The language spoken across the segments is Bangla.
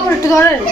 আছে একটু ধরেন।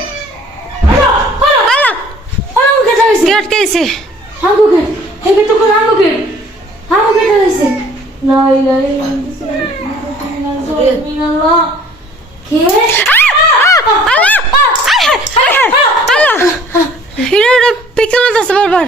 বারবার।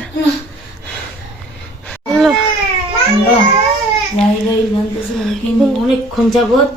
অনেকক্ষণ যাবত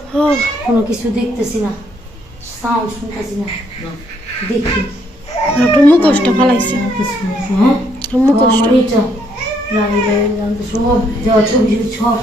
কোনো কিছু দেখতেছি না। সাউন্ড শুনতেছি না। দেখি। মুখোশটা ফালাইছে। হ্যাঁ? মুখোশটা। সব। যা ছবি সব।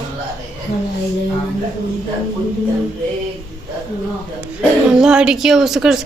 আল্লাহ এটি কি অবস্থা করেছে?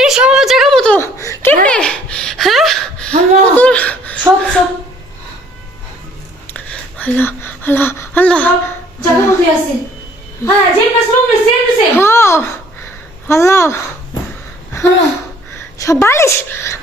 এই সব জায়গা মতো। কেমনে? হ্যাঁ। আল্লাহ! সব সব। আল্লাহ আল্লাহ আল্লাহ। জায়গা মতোই আছে। হ্যাঁ যে পাশ রুম সেম সেম হ্যাঁ আল্লাহ আল্লাহ সব বালিশ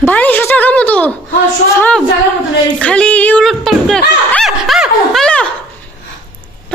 বালিশ জায়গা মতো হ্যাঁ সব জায়গার মতো খালি উলট পালট করে আল্লাহ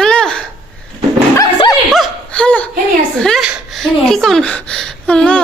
আল্লাহ আল্লাহ হ্যাঁ কি কোন আল্লাহ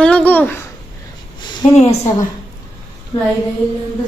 আল্লাহ গো এনে আছে আবার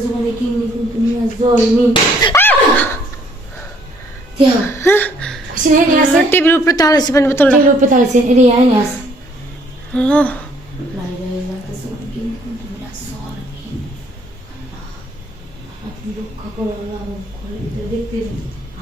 জীবনে কি নি নিয়ে জলমি দেখ সে এনে আছে টেবিল উপরে তাড়াইছে পানি বোতলটা টেবিল উপরে তাড়াইছে এনে এনে আছে আল্লাহ লা ইলাহা ইল্লাল্লাহ জীবনে কি নি কিন্তু নিয়ে জলমি আপনি রক্ষা করো আল্লাহ ঘরের ভিতরে দেখতে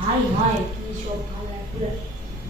হাই হাই কি সব ভালো পুরো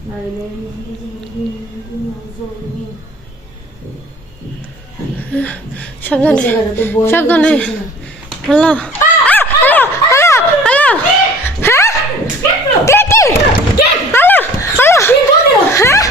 লা ইলাহা ইল্লাল্লাহ জীবনে কি নি কিন্তু নিয়ে জলমি সাবধানে সাবধানে বসেছে আল্লাহ আল্লাহ আল্লাহ আল্লাহ হ্যাঁ কে কি আল্লাহ আল্লাহ হ্যাঁ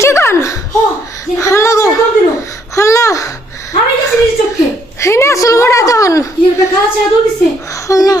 কি কোন আল্লাহ গো। আল্লাহ আমি দেখছি নিজের চোখে হেনে আসল বড়া তখন ছেড়ে দৌড় দিছে আল্লাহ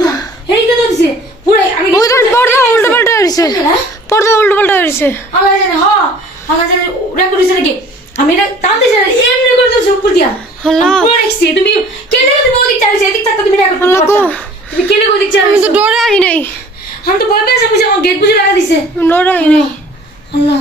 হেরিকে দৌড় দিছে পুরো আমি ওই পর্দা উল্টো পাল্টা হয়েছে। হ্যাঁ? পর্দা উল্টো পাল্টা হয়েছে। আল্লাহ জানে হ আল্লাহ জানে রেকর্ড দিছে নাকি? আমি এটা টানতে জানি এমনি করে দিয়েছি উপর দিয়া। আল্লাহ। পুরো দেখছি তুমি কেলে তুমি ওদিক চালিয়েছে এদিক থাকতে তুমি রেকর্ড আল্লাহ গো। তুমি কেলে ওদিক আমি তো ডরে আহি নাই। আমি তো ভয় পেয়েছি বুঝে গেট বুঝে লাগা দিছে। ডরে আহি নাই। আল্লাহ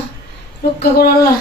রক্ষা করো আল্লাহ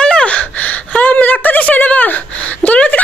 আল্লাহ আমি ধাক্কা দিছে না বা দৌড়াতে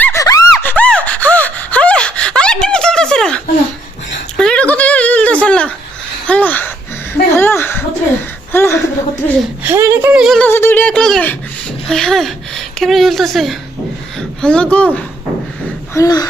আল্লাহ আল্লাহ কেমন চলতেছে না আল্লাহ এটা কত জোরে চলতেছে আল্লাহ আল্লাহ আল্লাহ আল্লাহ হ্যাঁ এটা কেমনে জ্বলতেছে দুইটা এক লগে হায় হায় কেমনে জ্বলতেছে? আল্লাহ গো আল্লাহ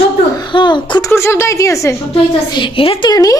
শব্দ। হ খুটখুট শব্দ আইতে আছে এটার থেকে নি?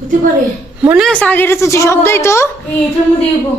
হতে পারে। মনে আছে আগে এটা তো যে শব্দই তো এই এটার মধ্যে হইবো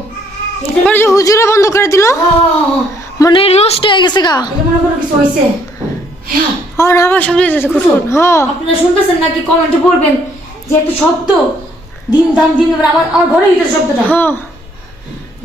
যে হুজুরা বন্ধ করে দিল? হ্যাঁ মানে নষ্ট হয়ে গেছে গা। মনে করো কিছু হয়েছে হ্যাঁ। আর আবার শব্দ হইতেছে খুটখুট হ। আপনারা শুনতেছেন নাকি? কমেন্টে বলবেন। যে একটা শব্দ দিন দাম দিন আমার আমার ঘরে ভিতরে শব্দটা হ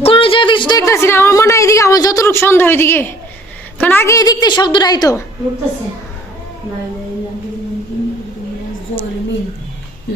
কোনো জায়গায় কিছু দেখতেছি না আমার মনে হয় এদিকে আমার যতটুকু সন্দেহ এদিকে কারণ আগে এদিক থেকে শব্দটা আইতো লুকতেছে লা ইলাহা ইল্লাল্লাহ জালিমিন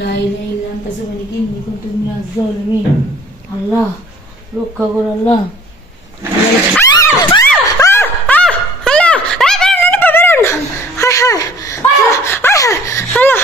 লা ইলাহা ইল্লা আনতা সুবহানাকা ইন্নী কুনতু মিনাজ জালিমিন আল্লাহ রক্ষা কর আল্লাহ এই বেরোন নানি পা বেরোন হায় হায় আল্লাহ হায় হায় আল্লাহ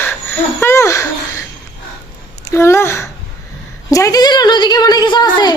আল্লাহ আল্লাহ যাইতে দিল না ওদিকে মনে হয় কিছু আছে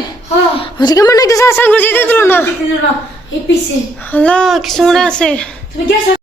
ওদিকে মনে কিছু আছে আঙ্গুর যেতে দিল না? এই আল্লাহ কিছু মনে আছে। তুমি গেছো